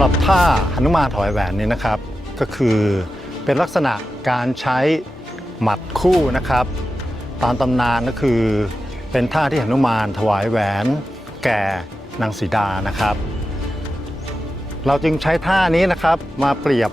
ำหรับท่าหนุมานถอยแหวนนี้นะครับ ก็คือเป็นลักษณะการใช้หมัดคู่นะครับ ตามตำนานก็คือ เป็นท่าที่หนุมานถวายแหวน แก่นางสีดานะครับ เราจึงใช้ท่านี้นะครับมาเปรียบ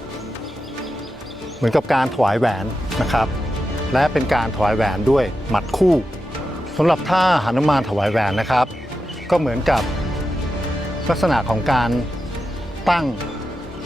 เหมือนกับการถวายแหวนนะครับ และเป็นการถวายแหวนด้วยหมัดคู่สำหรับท่าหนุมานถวายแหวนนะครับ ก็เหมือนกับลักษณะของการ ตั้ง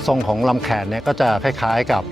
ทรงของลำแขนเนี่ยก็จะคล้ายๆกับ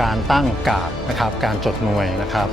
การตั้งกาบนะครับ การจดหน่วยนะครับ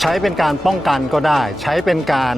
ใช้เป็นการป้องกันก็ได้ ใช้เป็นการ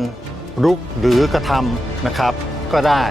รุกหรือกระทำนะครับ ก็ได้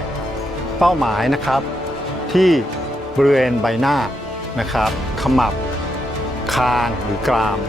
เป้าหมายนะครับ ที่บริเวณใบหน้านะครับขมับคางหรือกราม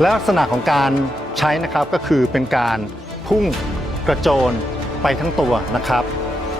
และลักษณะของการใช้นะครับก็คือเป็นการพุ่งกระโจนไปทั้งตัวนะครับ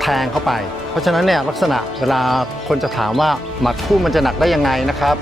แทงเข้าไป เพราะฉะนั้นเนี่ยลักษณะเวลาคนจะถามว่าหมัดคู่มันจะหนักได้ยังไงนะครับ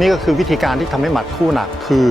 นี่ก็คือวิธีการที่ทำให้หมัดคู่หนักคือ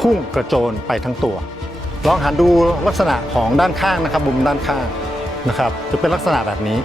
พุ่งกระโจนไปทั้งตัว ลองหันดูลักษณะของด้านข้างนะครับมุมด้านข้างนะครับจะเป็นลักษณะแบบนี้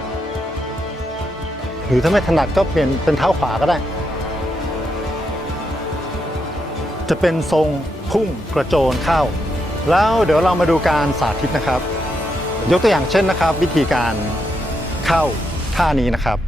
หรือถ้าไม่ถนัดก็เป็นเป็นเท้าขวาก็ได้ จะเป็นทรงพุ่งกระโจนเข้า แล้วเดี๋ยวเรามาดูการสาธิตนะครับ ยกตัวอย่างเช่นนะครับ วิธีการ เข้าท่านี้นะครับ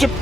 จึ๊บ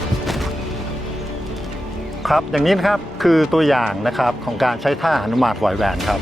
ครับอย่างนี้นะครับคือตัวอย่างนะครับของการใช้ท่าหนุมานถวายแหวนครับ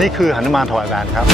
นี่คือหนุมานถวายแหวนครับ